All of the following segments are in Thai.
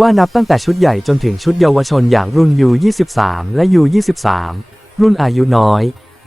ว่านับตั้งแต่ชุดใหญ่จนถึงชุดเยาวชนอย่างรุ่น U23 และ U23 รุ่นอายุน้อย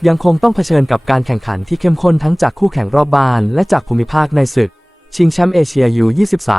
ยังคงต้องเผชิญกับการแข่งขันที่เข้มข้นทั้งจากคู่แข่งรอบบ้านและจากภูมิภาคในศึก ชิงแชมป์เอเชีย U23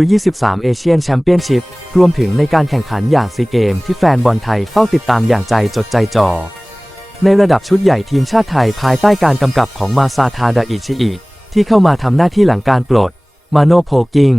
U23 เอเชียนแชมเปี้ยนชิพรวมถึงในการแข่งขันอย่างซีเกมที่แฟนบอลไทยเฝ้าติดตามอย่างใจจดใจจ่อ ในระดับชุดใหญ่ทีมชาติไทยภายใต้การกำกับของมาซาทาดาอิชิอิที่เข้ามาทำหน้าที่หลังการปลด มาโนโพกิง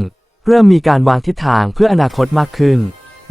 เริ่มมีการวางทิศทางเพื่ออนาคตมากขึ้น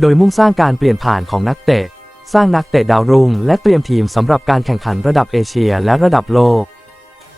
โดยมุ่งสร้างการเปลี่ยนผ่านของนักเตะ สร้างนักเตะดาวรุ่ง และเตรียมทีมสำหรับการแข่งขันระดับเอเชียและระดับโลก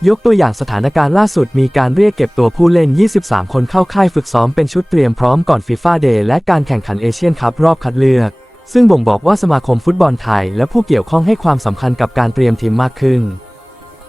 ยกตัวอย่างสถานการณ์ล่าสุดมีการเรียกเก็บตัวผู้เล่น 23 คนเข้าค่ายฝึกซ้อมเป็นชุดเตรียมพร้อมก่อนฟีฟ่าเดย์และการแข่งขันเอเชียนคัพรอบคัดเลือก ซึ่งบ่งบอกว่าสมาคมฟุตบอลไทย และผู้เกี่ยวข้องให้ความสำคัญกับการเตรียมทีมมากขึ้น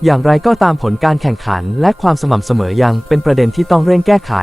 อย่างไรก็ตามผลการแข่งขันและความสม่ำเสมอยังเป็นประเด็นที่ต้องเร่งแก้ไข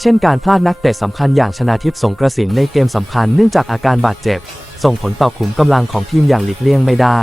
เช่นการพลาดนักเตะสำคัญอย่างชนาทิพย์สงกระสินในเกมสำคัญเนื่องจากอาการบาดเจ็บ ส่งผลต่อขุมกำลังของทีมอย่างหลีกเลี่ยงไม่ได้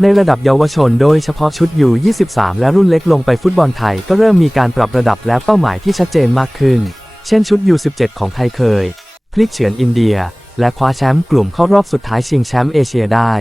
ในระดับเยาวชนโดยเฉพาะชุดยู23 และรุ่นเล็กลงไปฟุตบอลไทยก็เริ่มมีการปรับระดับและเป้าหมายที่ชัดเจนมากขึ้น เช่นชุดยู17ของไทยเคย พลิกเฉือนอินเดีย และคว้าแชมป์กลุ่มเข้ารอบสุดท้ายชิงแชมป์เอเชียได้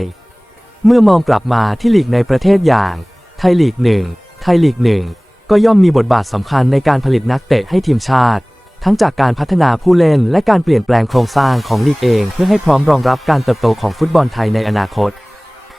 เมื่อมองกลับมาที่ลีกในประเทศอย่าง ไทยลีก 1 ไทยลีก 1 ก็ย่อมมีบทบาทสำคัญในการผลิตนักเตะให้ทีมชาติ ทั้งจากการพัฒนาผู้เล่นและการเปลี่ยนแปลงโครงสร้างของลีกเอง เพื่อให้พร้อมรองรับการเติบโตของฟุตบอลไทยในอนาคต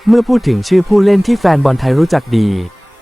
เมื่อพูดถึงชื่อผู้เล่นที่แฟนบอลไทยรู้จักดี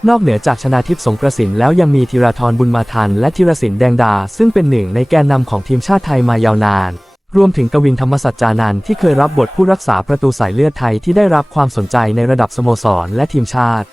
นอกเหนือจากชนาทิพย์สงกระสินแล้วยังมีธีราธรบุญมาทัน และธีรศิลปแดงดา ซึ่งเป็นหนึ่งในแกนนำของทีมชาติไทยมายาวนานรวมถึงกวินธรรมสัจจานันท์ที่เคยรับบทผู้รักษาประตูสายเลือดไทยที่ได้รับความสนใจในระดับสโมสรและทีมชาติ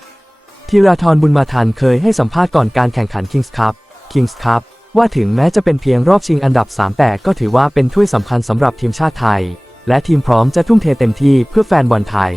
ธีราธรบุญมาทันเคยให้สัมภาษณ์ก่อนการแข่งขัน Kings Cup Kings Cup ว่าถึงแม้จะเป็นเพียงรอบชิงอันดับ 3 แต่ก็ถือว่าเป็นถ้วยสำคัญสำหรับทีมชาติไทย และทีมพร้อมจะทุ่มเทเต็มที่เพื่อแฟนบอลไทย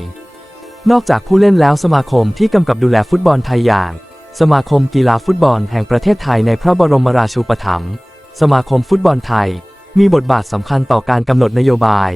นอกจากผู้เล่นแล้วสมาคมที่กำกับดูแลฟุตบอลไทยอย่าง สมาคมกีฬาฟุตบอลแห่งประเทศไทยในพระบรมราชูปถัมภ์สมาคมฟุตบอลไทย มีบทบาทสำคัญต่อการกำหนดนโยบาย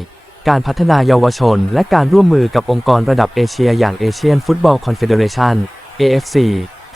การพัฒนาเยาวชน และการร่วมมือกับองค์กรระดับเอเชียอย่าง Asian Football Confederation AFC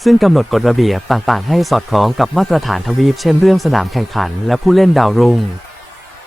ซึ่งกำหนดกฎระเบียบต่างๆ ให้สอดคล้องกับมาตรฐานทวีปเช่นเรื่องสนามแข่งขันและผู้เล่นดาวรุ่ง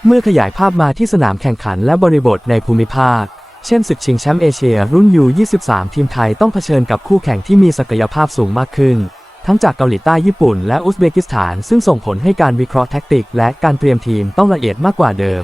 เมื่อขยายภาพมาที่สนามแข่งขันและบริบทในภูมิภาค เช่นศึกชิงแชมป์เอเชียรุ่น U23 ทีมไทยต้องเผชิญกับคู่แข่งที่มีศักยภาพสูงมากขึ้น ทั้งจากเกาหลีใต้ญี่ปุ่นและอุซเบกิสถาน ซึ่งส่งผลให้การวิเคราะห์แท็กติก และการเตรียมทีมต้องละเอียดมากกว่าเดิม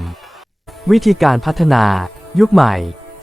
วิธีการพัฒนา ยุคใหม่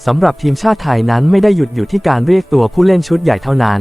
สำหรับทีมชาติไทยนั้นไม่ได้หยุดอยู่ที่การเรียกตัวผู้เล่นชุดใหญ่เท่านั้น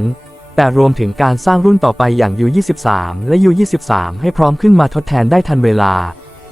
แต่รวมถึงการสร้างรุ่นต่อไปอย่าง U23 และ U23 ให้พร้อมขึ้นมาทดแทนได้ทันเวลา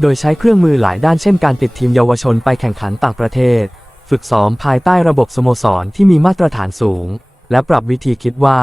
โดยใช้เครื่องมือหลายด้านเช่นการติดทีมเยาวชนไปแข่งขันต่างประเทศ ฝึกซ้อมภายใต้ระบบสโมสรที่มีมาตรฐานสูง และปรับวิธีคิดว่า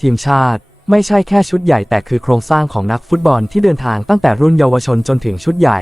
ทีมชาติไม่ใช่แค่ชุดใหญ่แต่คือโครงสร้างของนักฟุตบอลที่เดินทางตั้งแต่รุ่นเยาวชนจนถึงชุดใหญ่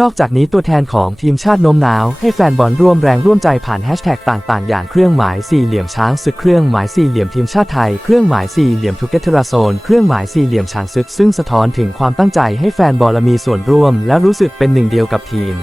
นอกจากนี้ตัวแทนของทีมชาติโน้มน้าว ให้แฟนบอลร่วมแรงร่วมใจผ่านแฮชแท็กต่างๆ อย่างเครื่องหมายสี่เหลี่ยมช้างศึกเครื่องหมายสี่เหลี่ยมทีมชาติไทย เครื่องหมายสี่เหลี่ยมทูเกเทราโซนเครื่องหมายสี่เหลี่ยมช้างศึกซึ่งสะท้อนถึงความตั้งใจให้แฟนบอลมีส่วนร่วม และรู้สึกเป็นหนึ่งเดียวกับทีม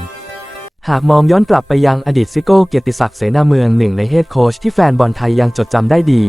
หากมองย้อนกลับไปยังอดีตซิโก้เกียรติศักดิ์เสนาเมืองหนึ่งในเฮดโค้ชที่แฟนบอลไทยยังจดจำได้ดี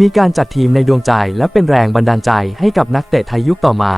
มีการจัดทีมในดวงใจและเป็นแรงบันดาลใจให้กับนักเตะไทยยุคต่อมา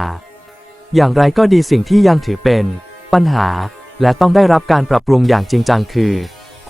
อย่างไรก็ดีสิ่งที่ยังถือเป็น ปัญหา และต้องได้รับการปรับปรุงอย่างจริงจังคือ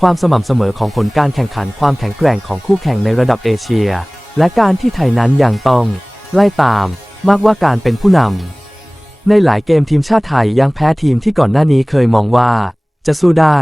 ความสม่ำเสมอของผลการแข่งขันความแข็งแกร่งของคู่แข่งในระดับเอเชีย และการที่ไทยนั้นยังต้อง ไล่ตามมากว่าการเป็นผู้นำในหลายเกมทีมชาติไทยยังแพ้ทีมที่ก่อนหน้านี้เคยมองว่า จะสู้ได้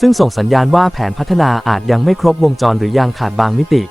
ซึ่งส่งสัญญาณว่าแผนพัฒนาอาจยังไม่ครบวงจรหรือยังขาดบางมิติ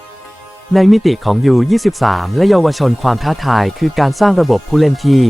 ในมิติของ U23 และเยาวชนความท้าทายคือการสร้างระบบผู้เล่นที่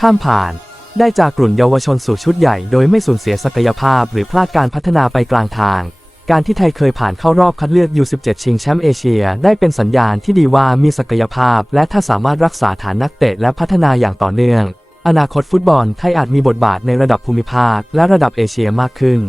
ข้ามผ่าน ได้จากกลุ่นเยาวชนสู่ชุดใหญ่โดยไม่สูญเสียศักยภาพหรือพลาดการพัฒนาไปกลางทาง การที่ไทยเคยผ่านเข้ารอบคัดเลือก U17 ชิงแชมป์เอเชีย ได้เป็นสัญญาณที่ดีว่ามีศักยภาพ และถ้าสามารถรักษาฐานนักเตะและพัฒนาอย่างต่อเนื่อง อนาคตฟุตบอลไทยอาจมีบทบาทในระดับภูมิภาค และระดับเอเชียมากขึ้น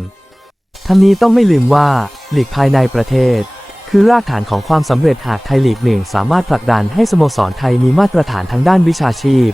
ทั้งนี้ต้องไม่ลืมว่าหลีกภายในประเทศ คือรากฐานของความสำเร็จหากไทยลีกหนึ่งสามารถผลักดันให้สโมสรไทยมีมาตรฐานทางด้านวิชาชีพ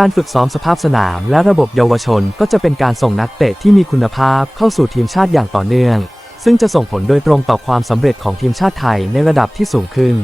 การฝึกซ้อมสภาพสนามและระบบเยาวชนก็จะเป็นการส่งนักเตะที่มีคุณภาพเข้าสู่ทีมชาติอย่างต่อเนื่อง ซึ่งจะส่งผลโดยตรงต่อความสำเร็จของทีมชาติไทยในระดับที่สูงขึ้น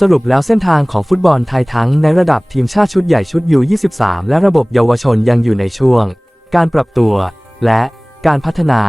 สรุปแล้วเส้นทางของฟุตบอลไทยทั้งในระดับทีมชาติชุดใหญ่ชุดยู23และระบบเยาวชนยังอยู่ในช่วง การปรับตัว และการพัฒนา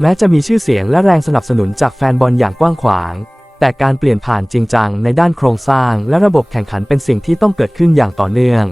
แม้จะมีชื่อเสียงและแรงสนับสนุนจากแฟนบอลอย่างกว้างขวาง แต่การเปลี่ยนผ่านจริงจังในด้านโครงสร้างและระบบแข่งขันเป็นสิ่งที่ต้องเกิดขึ้นอย่างต่อเนื่อง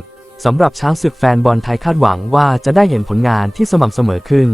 สำหรับช้างศึกแฟนบอลไทยคาดหวังว่าจะได้เห็นผลงานที่สม่ำเสมอขึ้น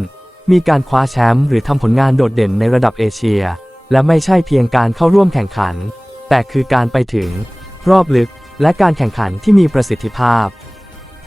มีการคว้าแชมป์หรือทำผลงานโดดเด่นในระดับเอเชีย และไม่ใช่เพียงการเข้าร่วมแข่งขัน แต่คือการไปถึง รอบลึก และการแข่งขันที่มีประสิทธิภาพ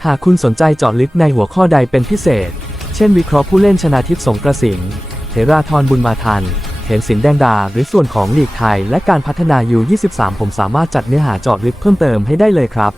หากคุณสนใจเจาะลึกในหัวข้อใดเป็นพิเศษ เช่นวิเคราะห์ผู้เล่นชนาทิพย์สงกระสินเทราธรบุญมาทันเห็นสินแดงดา หรือส่วนของลีกไทย และการพัฒนายู23 ผมสามารถจัดเนื้อหาเจาะลึกเพิ่มเติมให้ได้เลยครับ